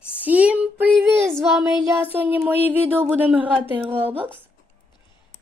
Всім привіт! З вами Ілля. Сьогодні моє відео будемо грати Roblox.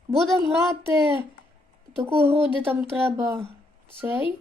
Будемо грати таку гру, де там треба цей.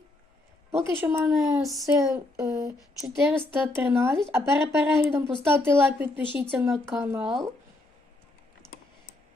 Поки що в мене сил е, 413, а перед переглядом поставте лайк, підпишіться на канал.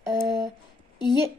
Е, і,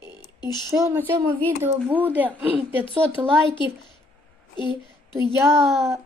і що на цьому відео буде 500 лайків, і то я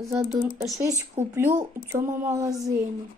заду... щось куплю у цьому магазині.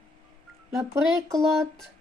Наприклад.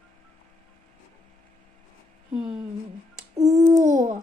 О!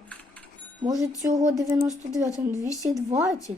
Може цього 99, ну, 220.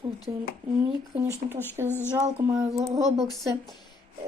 Слухайте, мені, звісно, трошки жалко, моє робокси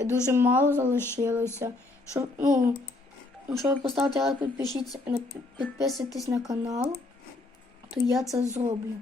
дуже мало залишилося. Щоб, ну, якщо ви поставите лайк, підпишіться, підписуйтесь на канал, то я це зроблю.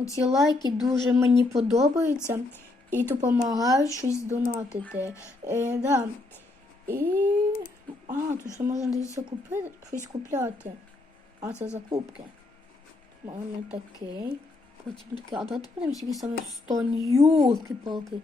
Оці лайки дуже мені подобаються і допомагають щось донатити. Е, да. І. А, то що можна десь купити, щось купляти. А, це закупки. Мене такий. Потім такий. А давайте подивимося, які саме 100 юлки палки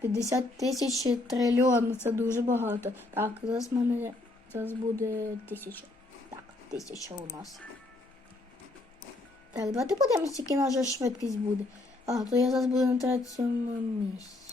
50 тисяч трильйон, це дуже багато. Так, зараз в мене зараз буде тисяча. Так, тисяча у нас. Так, давайте подивимося, яка наша швидкість буде. А, то я зараз буду на третьому місці.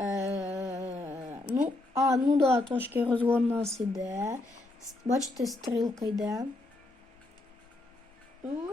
Е, ну, а, ну да, трошки розгон у нас іде. Бачите, стрілка йде. Ну,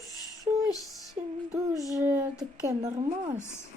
щось дуже таке нормас.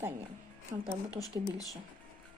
Та ні, нам треба трошки більше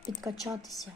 підкачатися.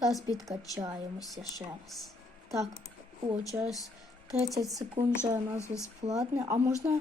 Зараз підкачаємося ще раз. Так, о, через 30 секунд вже у нас безплатне. А можна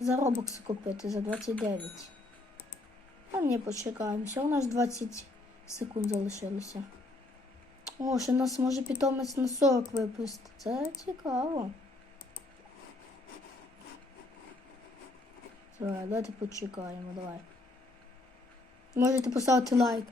за робокси купити за 29. А ні, почекаємо. Всього у нас 20 секунд залишилося. О, ще нас може питомець на 40 випустити. Це цікаво. Давай, давайте почекаємо, давай. Можете поставити лайк.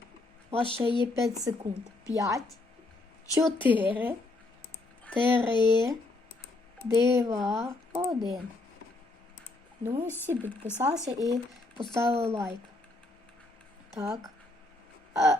У ще є 5 секунд. 5, 4, 3, 2, 1. Думаю, всі підписалися і поставили лайк. Так. А,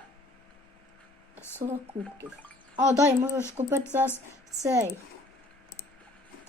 40 кубків. А, дай, можеш купити зараз цей.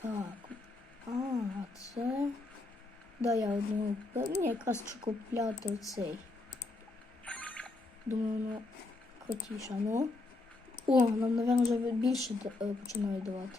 Так. А, це. Да, я одну. Мені якраз купляти цей. Думаю, ну крутіше. Ну. О, нам, мабуть, вже більше е, починає давати.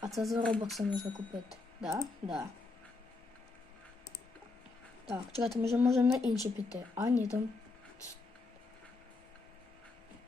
А це за робокси можна купити. Да? Да. Так, чекайте, ми вже можемо на інше піти. А, ні, там.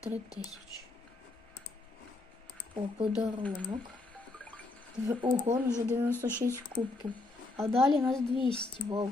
Три тисячі. О, подарунок. Ого, вже 96 кубків. А далі у нас 200, вау.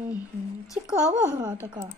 Угу. Цікава гра така.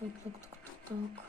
Так, так, так, так, так.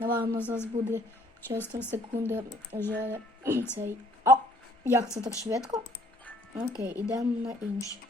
Давай, у нас зараз буде через 3 секунди вже цей. А! Як це так швидко? Окей, ідемо на інші.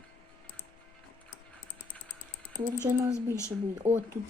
Тут вже нас більше буде. О, тут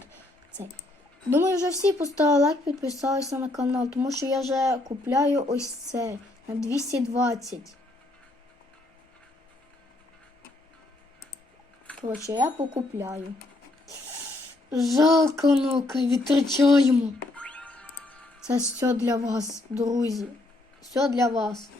цей. Думаю, вже всі поставили лайк, підписалися на канал, тому що я вже купляю ось це на 220. Коротше, я покупляю. Жалко, ну-ка, відтрачаємо. Це все для вас, друзі. Все для вас.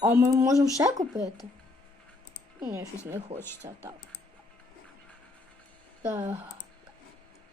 А ми можемо ще купити? Ні, щось не хочеться так. Так.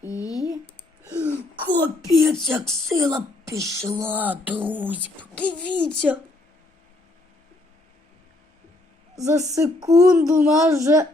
І. Капець, як сила пішла, друзі. Подивіться. За секунду нас вже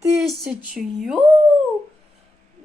тисячу. Йоу!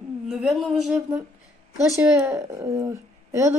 Наверно, вже б на- краще. Е,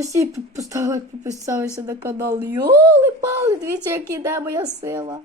всі поставили, підписалися на канал. Йоли пали, дивіться, як іде моя сила.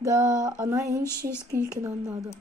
Да, а на іншій скільки нам треба?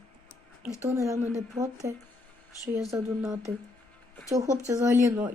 Ніхто, напевно, не проти, що я задонатив. Цього хлопця взагалі ноль.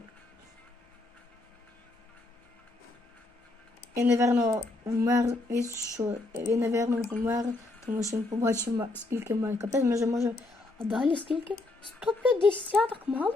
Він, напевно, вмер від що? Він, напевно, вмер, тому що він побачив, скільки має. Капець, ми вже можемо. А далі скільки? 150, так мало?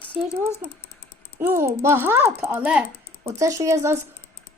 Серйозно? Ну, багато, але оце, що я зараз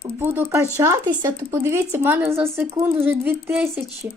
буду качатися, то подивіться, в мене за секунду вже 2000.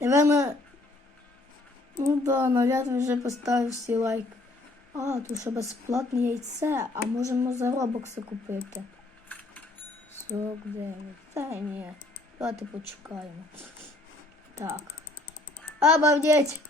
Наверно, ну да, навряд вже поставив всі лайк. А, тут ще безплатне яйце, а можемо за робокси купити. 49. Та ні. Давайте почекаємо. Так. Обалдеть!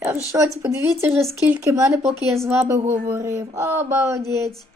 Я в шоці. Подивіться вже скільки мене, поки я з вами говорив. Обалдеть!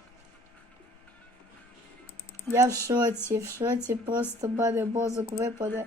Я в шоці, в шоці просто мене мозок випаде.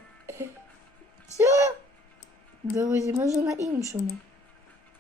Все. Друзі, ми вже на іншому.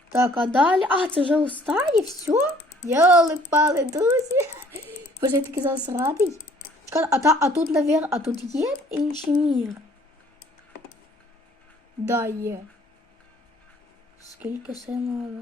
Так, а далі. А, це вже останнє, все? Йоли пали, друзі. Боже, я такий зараз радий. Чекай, А, та, а тут, навер... а тут є інший мір? Да, є. Скільки це надо?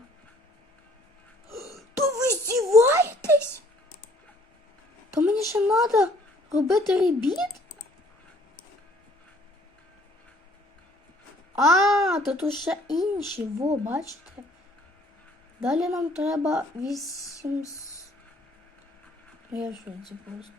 То ви здіваєтесь? То мені ще треба робити ребіт? А, то тут ще інші, во, бачите? Далі нам треба 800. Я що це просто.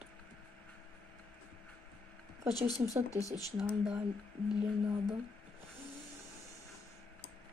Короче, 800 тисяч нам далі надо.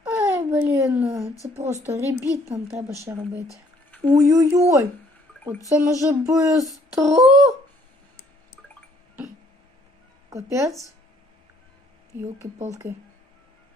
Ай, блін, це просто ребіт нам треба ще робити. Ой-ой-ой! Оце може бистро. Капець. Йолки-палки.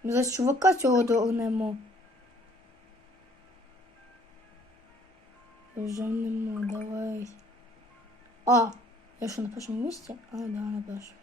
Зараз чувака цього догнемо. Вже нема, давай. А, я що на першому місці? А, да, на першому.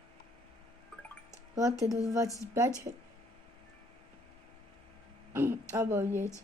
Давайте до 25. Обалдеть.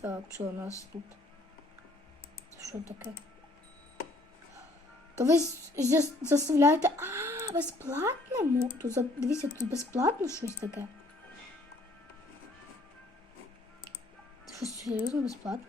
Так, що у нас тут? Що таке? То ви з- зас- заставляєте. А, безплатне? Мо- Тут за- дивіться, тут безплатно щось таке. Це щось серйозно безплатне?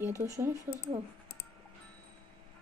Я тут ще нічого зробив.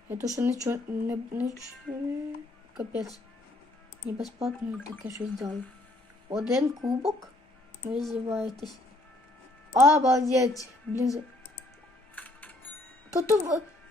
Я тут ще нічого не, не чую. Капець. Не безплатно таке щось дали. Один кубок. Ви зіваєтесь. Обалдеть. Блін. за-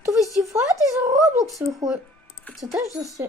То, ви- здіваєтесь за Roblox виходить? Це теж за.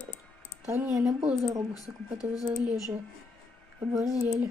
Та ні, не буду за Roblox купити, взагалі вже оборзели.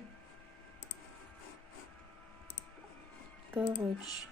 Коротше.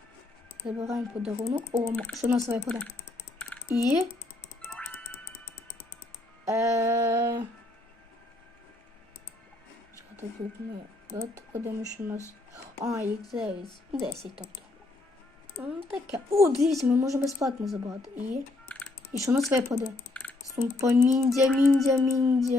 Забираємо подарунок. О, що нас випаде? І. Е... Що тут ми? Давайте подивимося, що у нас. А, їх 9. 10, тобто. Ну, таке. О, дивіться, ми можемо безплатно забрати. І. І що у нас випаде? Сумпа міндя, міндя, міндя.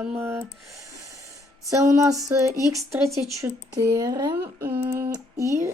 Ем... Це у нас е, X34 м, і.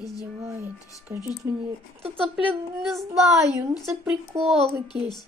Ви здіваєтесь, скажіть мені. Та це, блін, не знаю. Ну це прикол якийсь.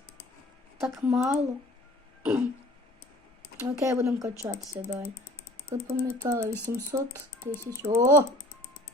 Так мало. Окей, будемо качатися далі. Ви пам'ятали 800 тисяч. О!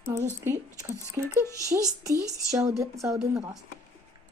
Ну вже скільки? Чекайте, скільки? 6 тисяч за один, раз.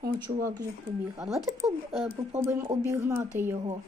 О, чувак вже побіг. А давайте е, попробуємо обігнати його.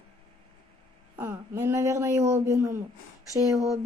А, ми, мабуть, його обігнемо. Якщо я його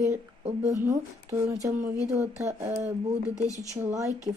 обігну, то на цьому відео те, е, буде 1000 лайків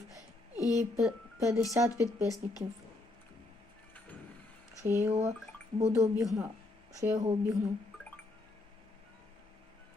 і 50 підписників. Що я його буду обігнати. Що я його обігну.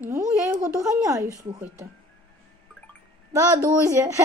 Ну, я його доганяю, слухайте. Да, друзі.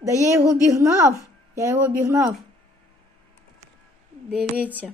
Да я його обігнав. Я його обігнав. Дивіться.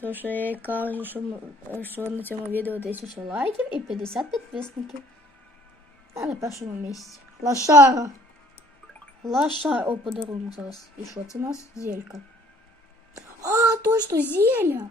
То, що я кажу, що, що на цьому відео 1000 лайків і 50 підписників. А на першому місці. Лашара. Лашара. О, подарунок зараз. І що це у нас? Зелька. А, точно, зеля.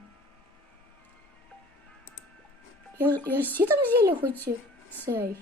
Я, я всі там зілля хотів цей.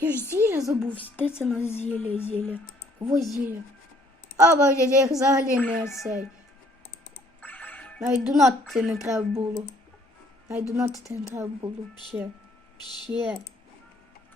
Я ж зілля забув. Де це на зілля, зілля? Во зілля. Обалдеть, я їх взагалі не цей. Навіть донатити не треба було. Навіть донатити не треба було ще. Ще.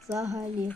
Взагалі.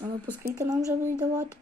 А ну по скільки нам вже будуть давати?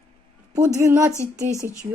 По 12 тисяч.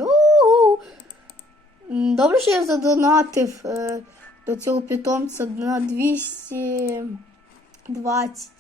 Добре, що я задонатив е, до цього питомця на 220.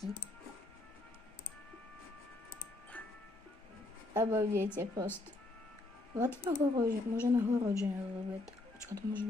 Обалдеть просто. Давайте нагородження, може нагородження зробити. Чекайте, може.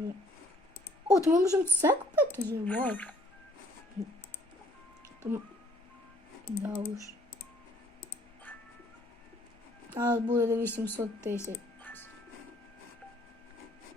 О, то ми можемо це купити же. Там... Да уж. А буде до 800 тисяч.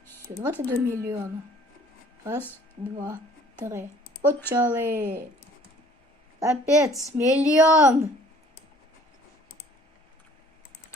Все, давайте до мільйона. Раз, два, три. Почали. Капець, мільйон.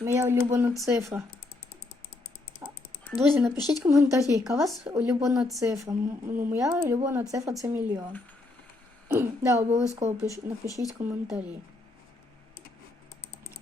Моя улюблена цифра. Друзі, напишіть коментарі, яка у вас улюблена цифра. М- Ну, моя улюблена цифра це мільйон. да, обов'язково пиш- напишіть коментарі.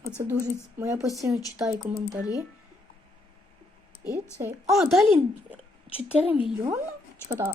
Оце дуже. Бо я постійно читаю коментарі. І це. А, далі 4 мільйони? Чекайте.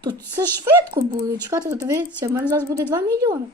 Тут це швидко буде. Чекайте, дивіться, в мене зараз буде 2 мільйони.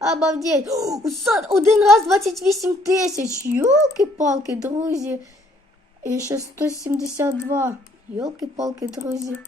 Обалдеть. Один раз 28 тисяч. Йолки-палки, друзі. І ще 172. Йолки-палки, друзі.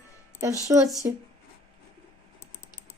Я в шоці.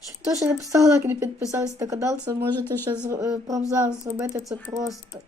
Що Хто ще не писав лайк, не підписався на канал, це можете ще е, зараз зробити це просто.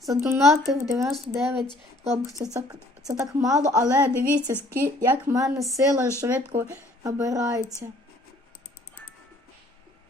Задонатив 99 робок. Це так, це так мало, але дивіться, скі, як в мене сила швидко набирається.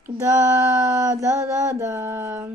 Да, да, да, да.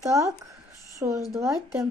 Так, що ж, давайте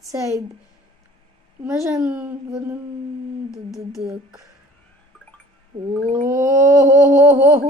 цей. Може. Дик. Ого-го-го.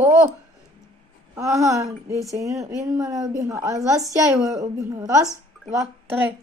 Ага, дивіться, він, він мене обігнав. А зараз я його обігнав. Раз, два, три.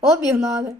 Обігнали.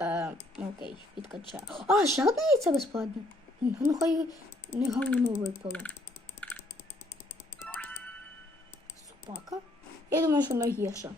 Е, окей, підкачаю. А, ще одне яйце безплатне. Ну хай не говно випало. Собака. Я думаю, що вона гірша.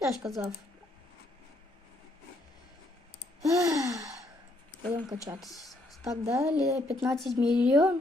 Я ж казав. Будемо качатися. Так далі. 15 мільйон.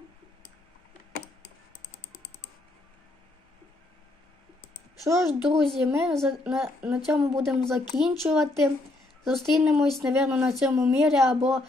Що ж, друзі, ми на, на цьому будемо закінчувати. Зустрінемось, напевно, на цьому мірі або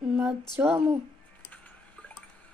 на цьому.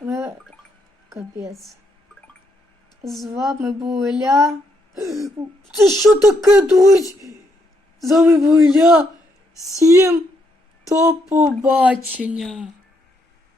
Ми... Капець. З вами був Ілля. Це що таке, друзі? З вами був Ілля. Всім до побачення.